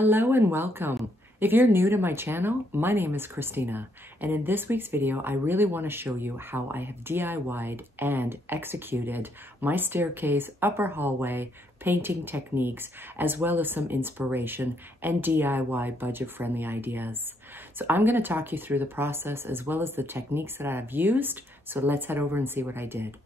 Hello and welcome. If you're new to my channel, my name is Christina, and in this week's video, I really want to show you how I have DIY'd and executed my staircase, upper hallway, painting techniques, as well as some inspiration and DIY budget-friendly ideas. So I'm going to talk you through the process as well as the techniques that I've used, so let's head over and see what I did.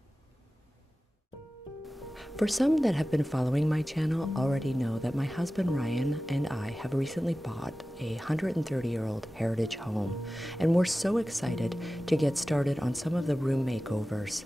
For some that have been following my channel already know that my husband Ryan and I have recently bought a 130 year old heritage home and we're so excited to get started on some of the room makeovers.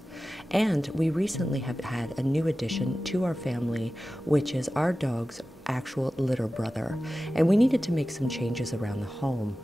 And we recently have had a new addition to our family which is our dog's actual litter brother and we needed to make some changes around the home.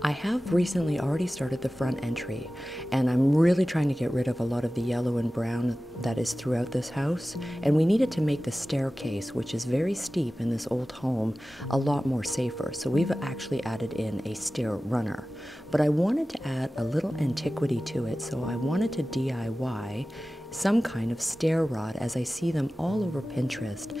I have recently already started the front entry and I'm really trying to get rid of a lot of the yellow and brown that is throughout this house. And we needed to make the staircase which is very steep in this old home a lot more safer. So we've actually added in a stair runner. But I wanted to add a little antiquity to it so I wanted to DIY some kind of stair rod as I see them all over Pinterest.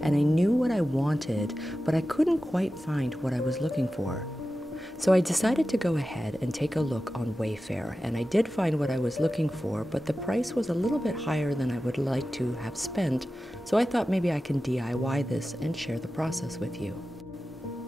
And I knew what I wanted but I couldn't quite find what I was looking for. So I decided to go ahead and take a look on Wayfair, and I did find what I was looking for, but the price was a little bit higher than I would like to have spent, so I thought maybe I can DIY this and share the process with you.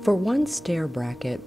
For one stair bracket,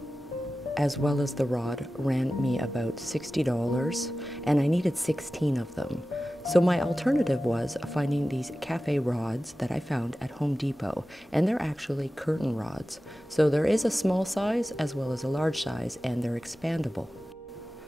as well as the rod, ran me about $60, and I needed 16 of them. So my alternative was finding these cafe rods that I found at Home Depot, and they're actually curtain rods. So there is a small size as well as a large size, and they're expandable.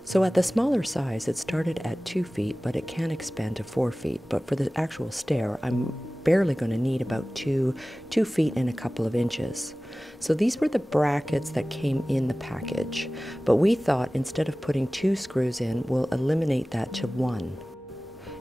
So at the smaller size, it started at two feet, but it can expand to four feet. But for the actual stair, I'm barely going to need about two, two feet and a couple of inches. So these were the brackets that came in the package. But we thought instead of putting two screws in, we'll eliminate that to one.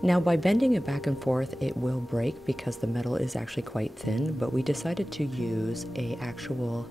Now by bending it back and forth it will break because the metal is actually quite thin but we decided to use a actual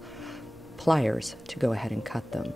pliers to go ahead and cut them.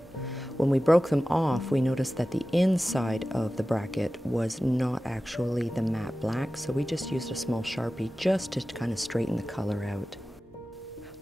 When we broke them off we noticed that the inside of the bracket was not actually the matte black so we just used a small sharpie just to kind of straighten the color out.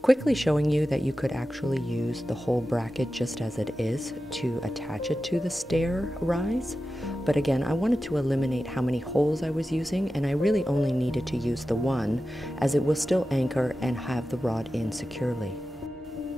Quickly showing you that you could actually use the whole bracket just as it is to attach it to the stair rise. But again, I wanted to eliminate how many holes I was using and I really only needed to use the one as it will still anchor and have the rod in securely.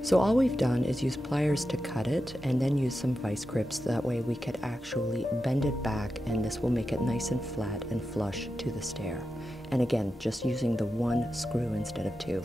So all we've done is use pliers to cut it and then use some vice grips that way we could actually bend it back and this will make it nice and flat and flush to the stair. And again, just using the one screw instead of two.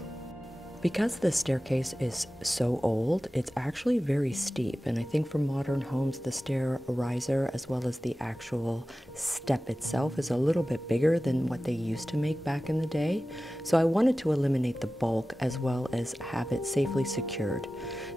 Because the staircase is so old, it's actually very steep, and I think for modern homes, the stair riser as well as the actual step itself is a little bit bigger than what they used to make back in the day. So I wanted to eliminate the bulk as well as have it safely secured.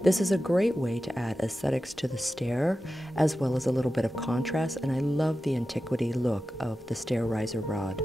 This is a great way to add aesthetics to the stair as well as a little bit of contrast, and I love the antiquity look of the stair riser rod.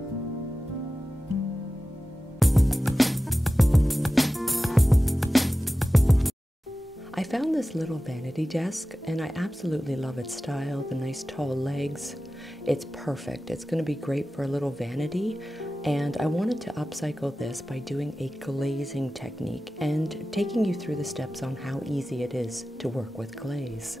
Vanity desk and I absolutely love its style, the nice tall legs. It's perfect. It's going to be great for a little vanity and I wanted to upcycle this by doing a glazing technique and taking you through the steps on how easy it is to work with glaze.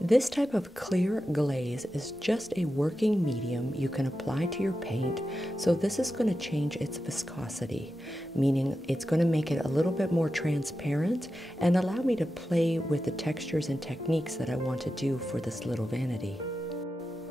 This type of clear glaze is just a working medium you can apply to your paint, so this is going to change its viscosity, meaning it's going to make it a little bit more transparent and allow me to play with the textures and techniques that I want to do for this little vanity.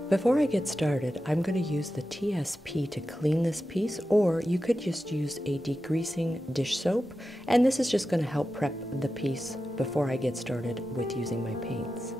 Before I get started, I'm going to use the TSP to clean this piece, or you could just use a degreasing dish soap, and this is just going to help prep the piece before I get started with using my paints.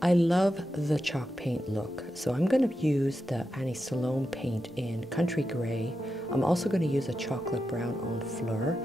I love the chalk paint look, so I'm going to use the Annie Sloan paint in Country Gray. I'm also going to use a chocolate brown Honfleur,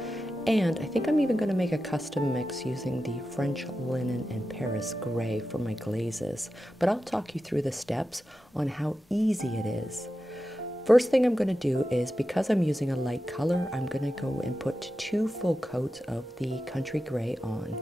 And I think I'm even going to make a custom mix using the French linen and Paris gray for my glazes. But I'll talk you through the steps on how easy it is. First thing I'm going to do is, because I'm using a light color, I'm going to go and put two full coats of the Country Gray on.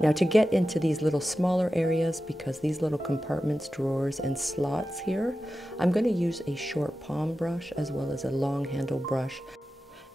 Now to get into these little smaller areas, because these little compartments, drawers, and slots here, I'm going to use a short palm brush as well as a long handle brush.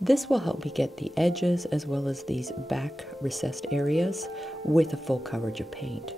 This will help me get the edges as well as these back recessed areas with a full coverage of paint.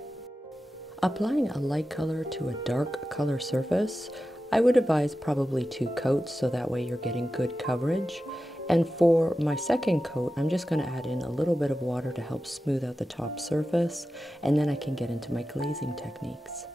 Applying a light color to a dark color surface, I would advise probably two coats so that way you're getting good coverage. And for my second coat, I'm just going to add in a little bit of water to help smooth out the top surface, and then I can get into my glazing techniques.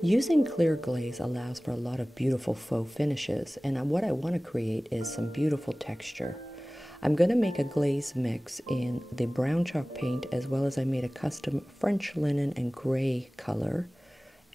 Using clear glaze allows for a lot of beautiful faux finishes, and what I want to create is some beautiful texture. I'm going to make a glaze mix in the brown chalk paint as well as I made a custom French linen and gray color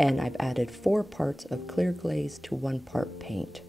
and I've added four parts of clear glaze to one part paint.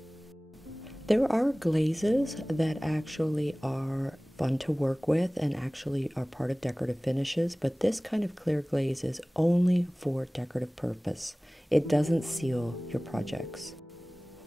There are glazes that actually are fun to work with and actually are part of decorative finishes, but this kind of clear glaze is only for decorative purpose. It doesn't seal your projects.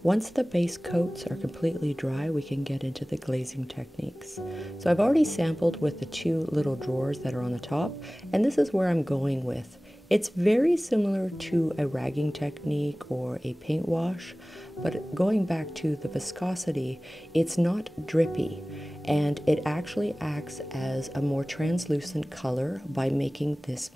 Once the base coats are completely dry, we can get into the glazing techniques. So I've already sampled with the two little drawers that are on the top, and this is where I'm going with. It's very similar to a ragging technique or a paint wash, but going back to the viscosity, it's not drippy and it actually acts as a more translucent color by making this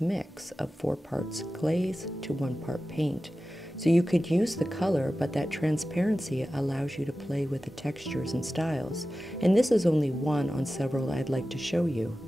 mix of four parts glaze to one part paint. So you could use the color, but that transparency allows you to play with the textures and styles. And this is only one on several I'd like to show you.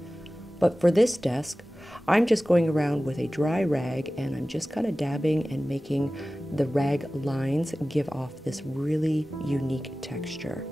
But for this desk, I'm just going around with a dry rag and I'm just kind of dabbing and making the rag lines give off this really unique texture.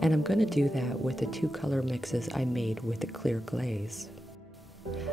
And I'm going to do that with the two color mixes I made with the clear glaze.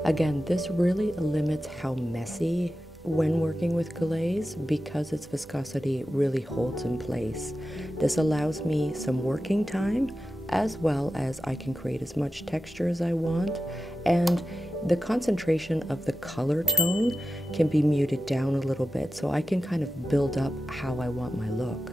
Again, this really limits how messy when working with glaze because its viscosity really holds in place. This allows me some working time as well as I can create as much texture as I want and the concentration of the color tone can be muted down a little bit so I can kind of build up how I want my look.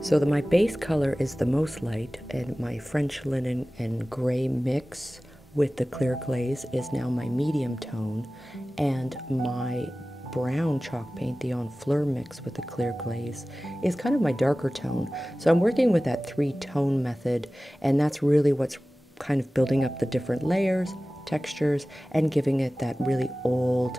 So the, my base color is the most light and my French linen and gray mix with the clear glaze is now my medium tone and my brown chalk paint, the Honfleur mix with the clear glaze, is kind of my darker tone. So I'm working with that three tone method and that's really what's kind of building up the different layers textures and giving it that really old,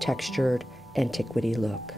textured antiquity look.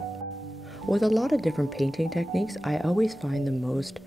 With a lot of different painting techniques, I always find the most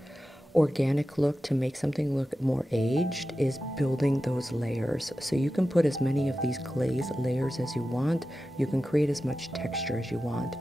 organic look to make something look more aged is building those layers. So you can put as many of these glaze layers as you want. You can create as much texture as you want.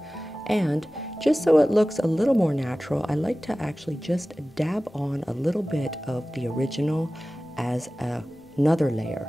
And just so it looks a little more natural, I like to actually just dab on a little bit of the original as a, another layer.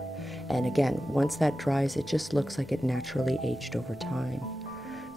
And again, once that dries, it just looks like it naturally aged over time.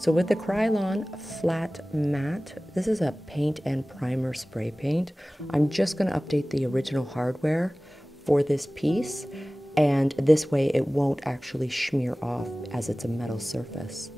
So with the Krylon Flat Matte, this is a paint and primer spray paint. I'm just gonna update the original hardware for this piece, and this way it won't actually smear off as it's a metal surface.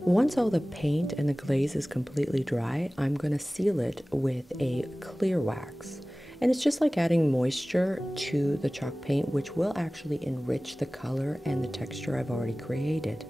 Once all the paint and the glaze is completely dry, I'm gonna seal it with a clear wax. And it's just like adding moisture to the chalk paint, which will actually enrich the color and the texture I've already created,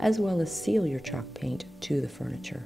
as well as seal your chalk paint to the furniture.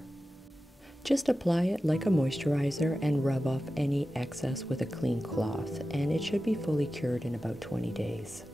Just apply it like a moisturizer and rub off any excess with a clean cloth, and it should be fully cured in about 20 days.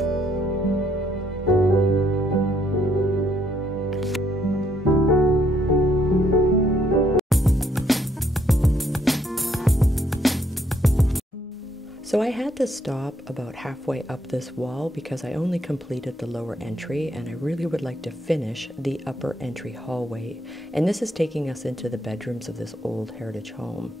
To stop about halfway up this wall because I only completed the lower entry and I really would like to finish the upper entry hallway. And this is taking us into the bedrooms of this old heritage home.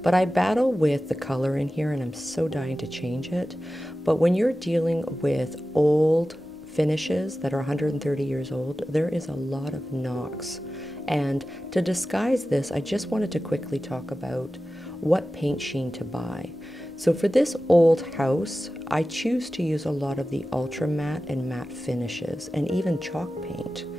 But I battle with the color in here and I'm so dying to change it. But when you're dealing with old finishes that are 130 years old, there is a lot of knocks. And to disguise this, I just wanted to quickly talk about what paint sheen to buy. So for this old house, I choose to use a lot of the ultra matte and matte finishes and even chalk paint.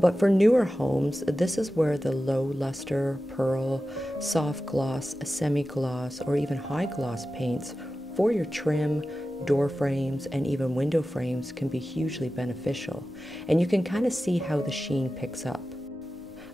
But for newer homes, this is where the low luster, pearl, soft gloss, semi gloss, or even high gloss paints for your trim, door frames, and even window frames can be hugely beneficial. And you can kind of see how the sheen picks up.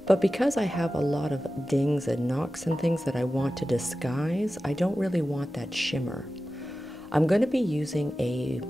But because I have a lot of dings and knocks and things that I want to disguise, I don't really want that shimmer. I'm going to be using a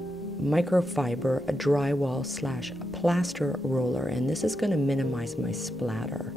microfiber a drywall slash plaster roller and this is going to minimize my splatter.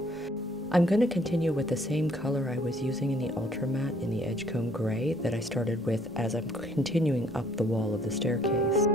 I'm going to continue with the same color I was using in the Ultramatte in the Edgecomb Gray that I started with as I'm continuing up the wall of the staircase.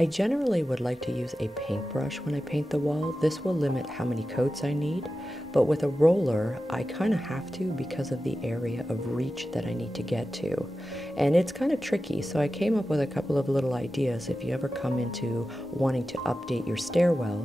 I generally would like to use a paintbrush when I paint the wall. This will limit how many coats I need, but with a roller, I kind of have to because of the area of reach that I need to get to. And it's kind of tricky, so I came up with a couple of little ideas if you ever come into wanting to update your stairwell.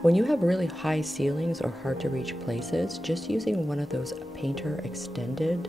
When you have really high ceilings or hard to reach places, just using one of those painter extended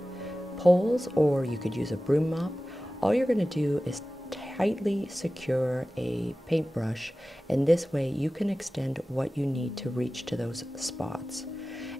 poles, or you could use a broom mop, all you're going to do is tightly secure a paintbrush and this way you can extend what you need to reach to those spots.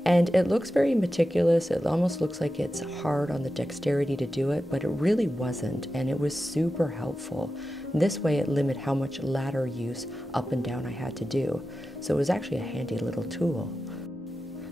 And it looks very meticulous. It almost looks like it's hard on the dexterity to do it, but it really wasn't. And it was super helpful. This way it limited how much ladder use up and down I had to do. So it was actually a handy little tool.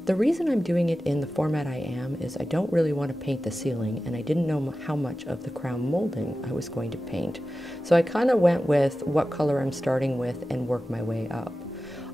The reason I'm doing it in the format I am is I don't really want to paint the ceiling and I didn't know how much of the crown molding I was going to paint. So I kind of went with what color I'm starting with and work my way up.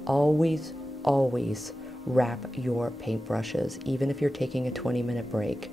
Always, always wrap your paintbrushes, even if you're taking a 20 minute break.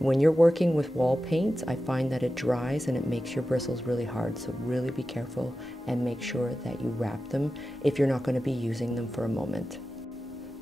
When you're working with wall paints, I find that it dries and it makes your bristles really hard. So really be careful and make sure that you wrap them if you're not going to be using them for a moment.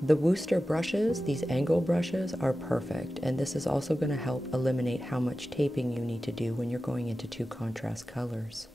The Wooster brushes, these angle brushes, are perfect, and this is also going to help eliminate how much taping you need to do when you're going into two contrast colors.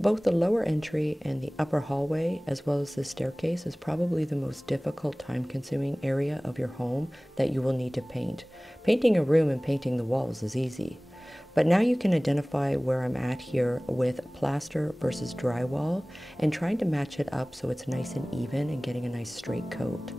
Both the lower entry and the upper hallway, as well as the staircase, is probably the most difficult time consuming area of your home that you will need to paint. Painting a room and painting the walls is easy. But now you can identify where I'm at here with plaster versus drywall and trying to match it up so it's nice and even and getting a nice straight coat.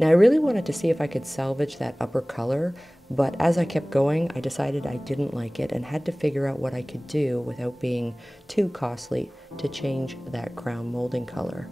Now I really wanted to see if I could salvage that upper color, but as I kept going, I decided I didn't like it and had to figure out what I could do without being too costly to change that crown molding color.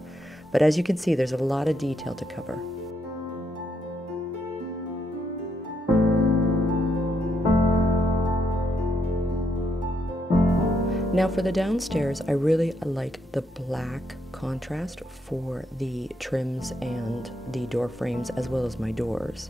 But as you can see, there's a lot of detail to cover. Now for the downstairs, I really like the black contrast for the trims and the door frames as well as my doors.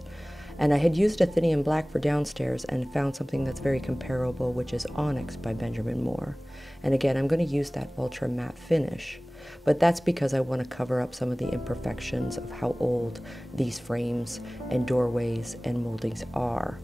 And I had used Athenium Black for downstairs and found something that's very comparable, which is Onyx by Benjamin Moore. And again, I'm going to use that ultra matte finish. But that's because I want to cover up some of the imperfections of how old these frames and doorways and moldings are.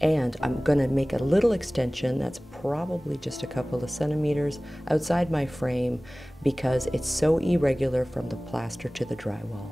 And I'm going to make a little extension that's probably just a couple of centimeters outside my frame because it's so irregular from the plaster to the drywall.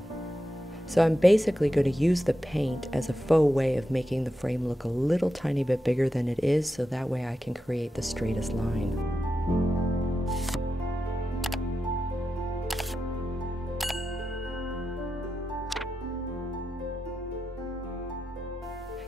So I'm basically going to use the paint as a faux way of making the frame look a little tiny bit bigger than it is so that way I can create the straightest line.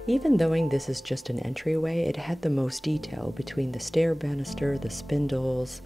Even though this is just an entryway, it had the most detail between the stair banister, the spindles,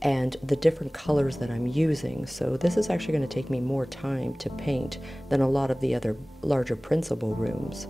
and the different colors that I'm using. So this is actually going to take me more time to paint than a lot of the other larger principal rooms.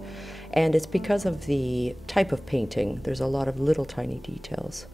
And it's because of the type of painting. There's a lot of little tiny details.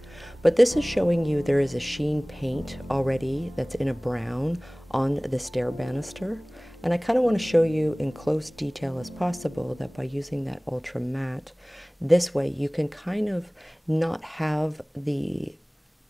But this is showing you there is a sheen paint already that's in a brown on the stair banister And I kind of want to show you in close detail as possible that by using that ultra matte, this way you can kind of not have the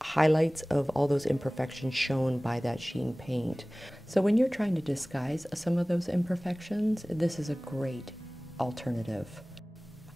highlights of all those imperfections shown by that sheen paint. So when you're trying to disguise some of those imperfections, this is a great alternative.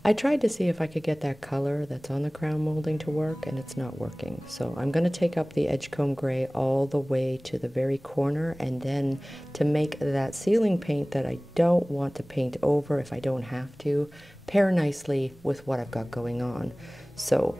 I tried to see if I could get that color that's on the crown molding to work and it's not working. So I'm going to take up the Edgecomb Gray all the way to the very corner and then to make that ceiling paint that I don't want to paint over if I don't have to, pair nicely with what I've got going on. So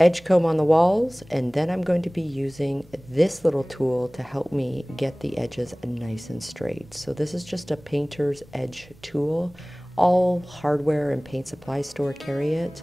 Edgecomb on the walls and then I'm going to be using this little tool to help me get the edges nice and straight. So this is just a painter's edge tool all hardware and paint supply store carry it.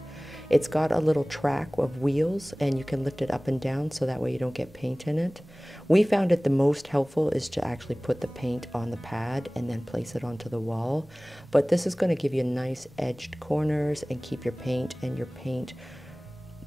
It's got a little track of wheels and you can lift it up and down so that way you don't get paint in it. We found it the most helpful is to actually put the paint on the pad and then place it onto the wall. But this is going to give you nice edged corners and keep your paint and your paint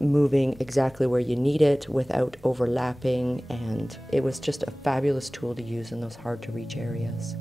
moving exactly where you need it without overlapping and it was just a fabulous tool to use in those hard to reach areas.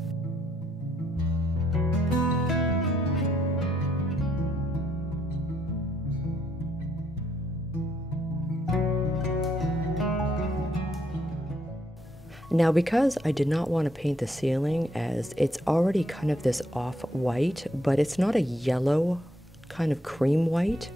Now because I did not want to paint the ceiling as it's already kind of this off-white, but it's not a yellow kind of cream white,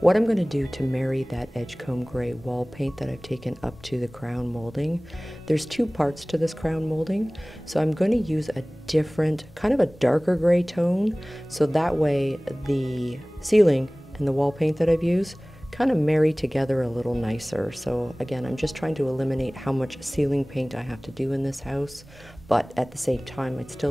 what I'm going to do to marry that Edgecomb Gray wall paint that I've taken up to the crown molding, there's two parts to this crown molding, so I'm going to use a different, kind of a darker gray tone, so that way the ceiling and the wall paint that I've used kind of marry together a little nicer. So again, I'm just trying to eliminate how much ceiling paint I have to do in this house, but at the same time, I'd still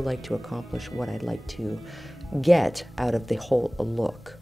like to accomplish what I'd like to get out of the whole look.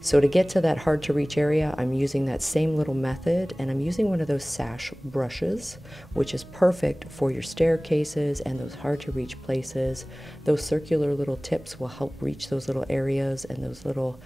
So to get to that hard to reach area, I'm using that same little method and I'm using one of those sash brushes, which is perfect for your staircases and those hard to reach places. Those circular little tips will help reach those little areas and those little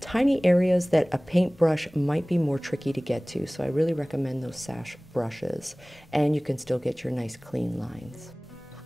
tiny areas that a paintbrush might be more tricky to get to. So I really recommend those sash brushes and you can still get your nice clean lines.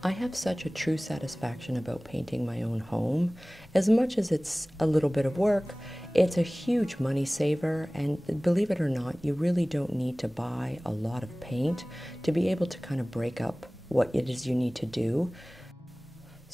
I have such a true satisfaction about painting my own home. As much as it's a little bit of work, it's a huge money saver and believe it or not, you really don't need to buy a lot of paint to be able to kind of break up what it is you need to do.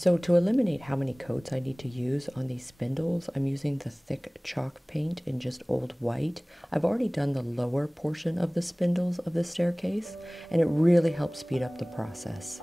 So to eliminate how many coats I need to use on these spindles, I'm using the thick chalk paint in just old white. I've already done the lower portion of the spindles of the staircase, and it really helps speed up the process.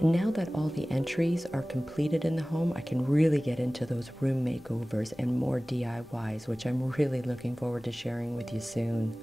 And now that all the entries are completed in the home, I can really get into those room makeovers and more DIYs, which I'm really looking forward to sharing with you soon.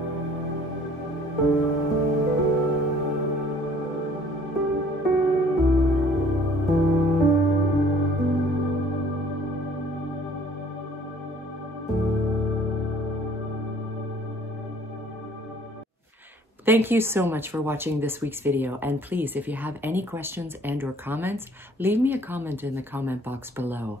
Thank you so much for watching this week's video. And please, if you have any questions and or comments, leave me a comment in the comment box below.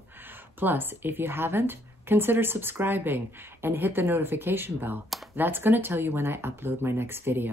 Plus, if you haven't, consider subscribing and hit the notification bell. That's gonna tell you when I upload my next video.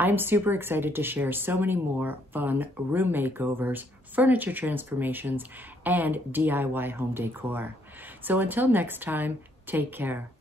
I'm super excited to share so many more fun room makeovers, furniture transformations, and DIY home decor. So until next time, take care.